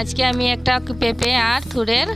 আজকে আমি একটা পেঁপে আর থুরের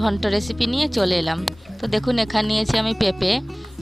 ঘন্ট রেসিপি নিয়ে চলে এলাম। তো দেখুন, এখানে নিয়েছি আমি পেঁপে,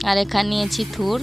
আর এখানে নিয়েছি থুর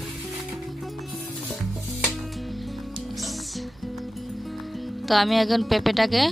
তো আমি এখন পেঁপেটাকে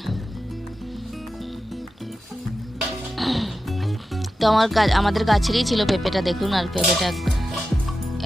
তো আমার আমাদের গাছেরই ছিল পেঁপেটা, দেখুন, আর পেঁপেটা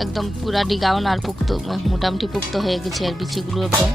একদম পুরা ডিগাউন আর পুক্ত, মোটামুটি পুক্ত হয়ে গেছে, আর বিচিগুলো একদম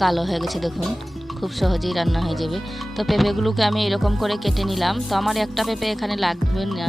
কালো হয়ে গেছে, দেখুন। খুব সহজেই রান্না হয়ে যাবে। তো পেঁপেগুলোকে আমি এরকম করে কেটে নিলাম। তো আমার একটা পেঁপে এখানে লাগবে না,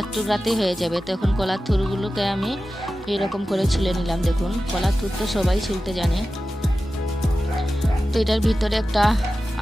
একটু রাতেই হয়ে যাবে। তো এখন কলার থুরগুলোকে আমি এরকম করে ছুলে নিলাম, দেখুন। কলার থুর তো সবাই ছুলতে জানে। তো এটার ভিতরে একটা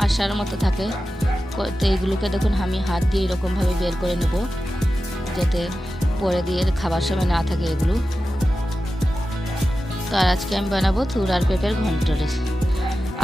আশার মতো থাকে। তো এইগুলোকে দেখুন, আমি হাত দিয়ে এরকমভাবে বের করে নেব, যাতে পরে দিয়ে খাবার সময় না থাকে এগুলো। তো আর আজকে আমি বানাবো থুর আর পেঁপের ঘন্ট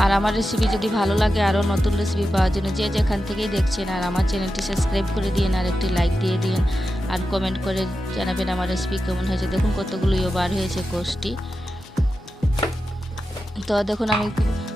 আর আমার রেসিপি যদি ভালো লাগে আরও নতুন রেসিপি পাওয়ার জন্য যে যেখান থেকেই দেখছেন, আর আমার চ্যানেলটি সাবস্ক্রাইব করে দিন আর একটি লাইক দিয়ে দিন আর কমেন্ট করে জানাবেন আমার রেসিপি কেমন হয়েছে। দেখুন কতগুলো বার হয়েছে কোষটি তো দেখুন, আমি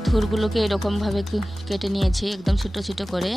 থুরগুলোকে এরকমভাবে কেটে নিয়েছি, একদম ছোটো ছোটো করে।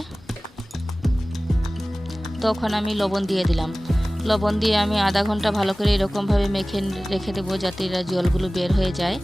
তখন আমি লবণ দিয়ে দিলাম। লবণ দিয়ে আমি আধা ঘণ্টা ভালো করে এরকমভাবে মেখে, রেখে দেবো যাতে এরা জলগুলো বের হয়ে যায়।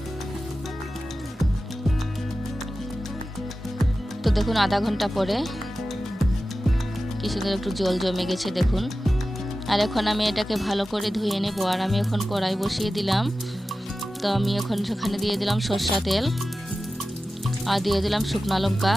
তো দেখুন আধা ঘণ্টা পরে। কি সুন্দর একটু জল জমে গেছে, দেখুন। আর এখন আমি এটাকে ভালো করে ধুয়ে নেব। আর আমি এখন কড়াই বসিয়ে দিলাম। তো আমি এখন সেখানে দিয়ে দিলাম সর্ষা তেল। আর দিয়ে দিলাম শুকনো লঙ্কা।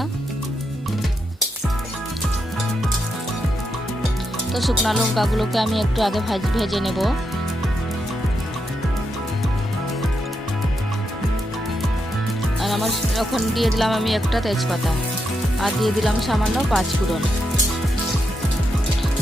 তো শুকনো লঙ্কাগুলোকে আমি একটু আগে ভাজ, ভেজে নেব। আর আমার এখন দিয়ে দিলাম আমি একটা তেজপাতা। আর দিয়ে দিলাম সামান্য পাঁচ ফোড়ন।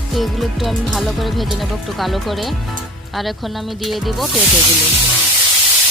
তো এগুলো একটু আমি ভালো করে ভেজে নেব একটু কালো করে। আর এখন আমি দিয়ে দেবো পেঁপেগুলো।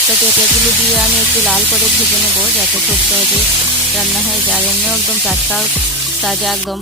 তো পেঁপেগুলো দিয়ে আমি একটু লাল করে ভেজে নেব যাতে খুব সহজে রান্না হয়ে যায়। আর এমনিও একদম টাটকা তাজা একদম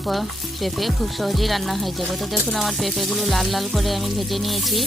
পেঁপে খুব সহজেই রান্না হয়ে যাবে। তো দেখুন আমার পেঁপেগুলো লাল লাল করে আমি ভেজে নিয়েছি।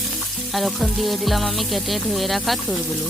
আর ওখান দিয়ে দিলাম আমি কেটে ধুয়ে রাখা থুরগুলো।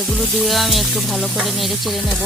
এগুলো দিয়েও আমি একটু ভালো করে নেড়ে চেড়ে নেব।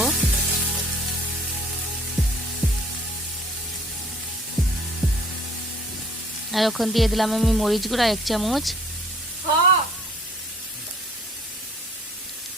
আর ওখান দিয়ে দিলাম আমি মরিচ গুঁড়া, এক চামচ।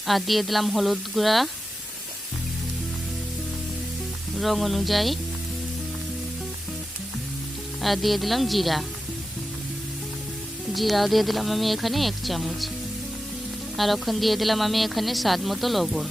আর দিয়ে দিলাম হলুদ গুঁড়া। রং অনুযায়ী। আর দিয়ে দিলাম জিরা। জিরাও দিয়ে দিলাম আমি এখানে এক চামচ। আর ওখান দিয়ে দিলাম আমি এখানে স্বাদ মতো লবণ।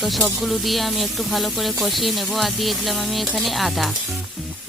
তো সবগুলো দিয়ে আমি একটু ভালো করে কষিয়ে নেব। আর দিয়ে দিলাম আমি এখানে আদা।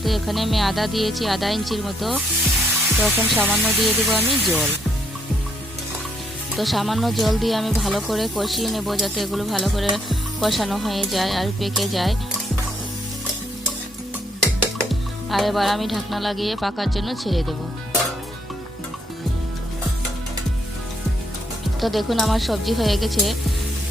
তো এখানে আমি আদা দিয়েছি, আধা ইঞ্চির মতো। তো এখন সামান্য দিয়ে দেবো আমি জল। তো সামান্য জল দিয়ে আমি ভালো করে কষিয়ে নেব যাতে এগুলো ভালো করে কষানো হয়ে যায় আর পেকে যায়। আর এবার আমি ঢাকনা লাগিয়ে পাকার জন্য ছেড়ে দেব। তো দেখুন আমার সবজি হয়ে গেছে।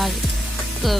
আর তো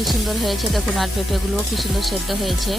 কি সুন্দর হয়েছে দেখুন আর পেঁপেগুলোও কি সুন্দর সেদ্ধ হয়েছে।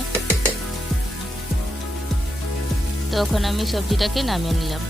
তখন আমি সবজিটাকে নামিয়ে নিলাম।